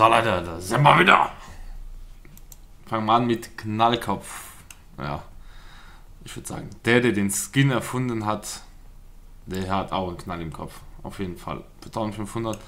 So Leute, da sind wir wieder. Fangen wir an mit Knallkopf. Ja, ich würde sagen, der, der den Skin erfunden hat, der hat auch einen Knall im Kopf. Auf jeden Fall. Für 1500.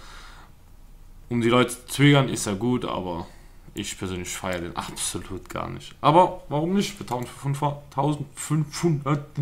Um die Leute zu triggern, ist er gut, aber ich persönlich feiere den absolut gar nicht. Aber warum nicht? Für 1500. 1500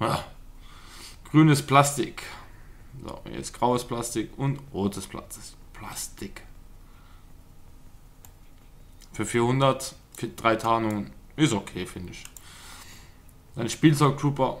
ja. Grünes Plastik. So, jetzt graues Plastik und rotes Plastik. Für 400, für drei Tarnungen ist okay, finde ich. Ein Spielzeugtrooper.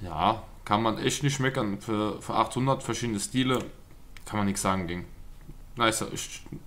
Ja, kann man echt nicht meckern. Für, für 800 verschiedene Stile kann man nichts sagen gegen. Nicer,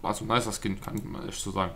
also nicer Skin, kann man echt so sagen.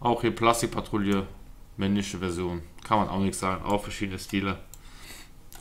Auch hier Plastikpatrouille, männliche Version. Kann man auch nichts sagen. Auch verschiedene Stile.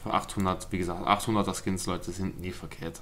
Für 800, wie gesagt, 800er Skins, Leute, sind nie verkehrt.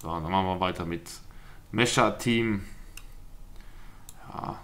So, dann machen wir weiter mit Mecha Team. Ja,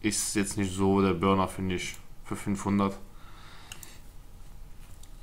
ist jetzt nicht so der Burner, finde ich, für 500.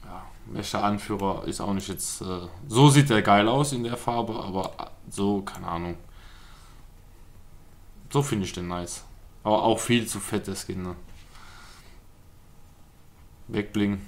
Ja, Mecha Anführer ist auch nicht jetzt. Äh, so sieht der geil aus in der Farbe, aber so, keine Ahnung. So finde ich den nice. Aber auch viel zu fett, der Skin. Ne? Wegblingen.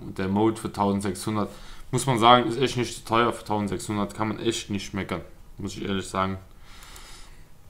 Und der Mode für 1600, muss man sagen, ist echt nicht zu teuer für 1600. Kann man echt nicht meckern, muss ich ehrlich sagen.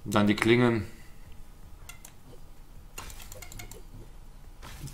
Dann die Klingen.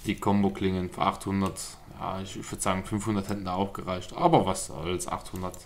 Die Combo-Klingen für 800. Ja, ich würde sagen, 500 hätten da auch gereicht. Aber was soll's, 800.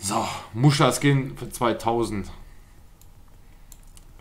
So, Muscha-Skin für 2000.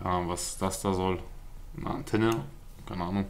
Ja, was das da soll. Eine Antenne, keine Ahnung.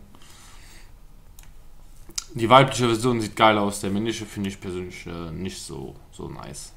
Die weibliche Version sieht geil aus, der männliche finde ich persönlich äh, nicht so, so nice.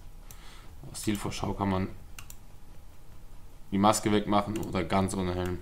Stilvorschau kann man die Maske wegmachen oder ganz ohne Helm.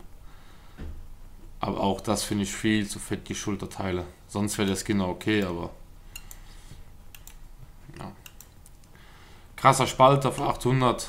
Aber auch das finde ich viel zu fett, die Schulterteile. Sonst wäre der Skin okay, aber Krasser Spalt auf 800.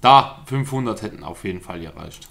Da, 500 hätten auf jeden Fall gereicht.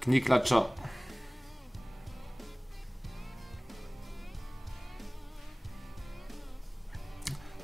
Knieklatscher.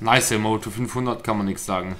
Nice Emote, 500 kann man nichts sagen.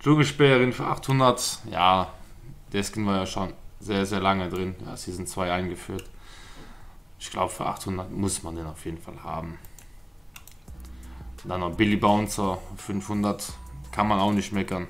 Dschungelspäherin für 800. Ja, der Skin war ja schon sehr, sehr lange drin. Ja, Season 2 eingeführt. Ich glaube, für 800 muss man den auf jeden Fall haben. Dann noch Billy Bouncer, 500, kann man auch nicht meckern.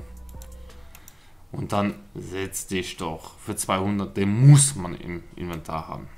Und dann setz dich doch für 200, den muss man im Inventar haben.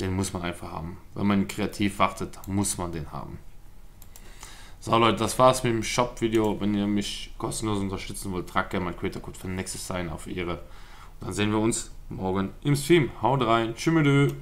Den muss man einfach haben. Wenn man kreativ wartet, muss man den haben. So Leute, das war's mit dem Shop-Video. Wenn ihr mich kostenlos unterstützen wollt, tragt gerne mein Creator-Code für Nexus sein auf ihre. Und dann sehen wir uns morgen im Stream. Haut rein. Tschüss.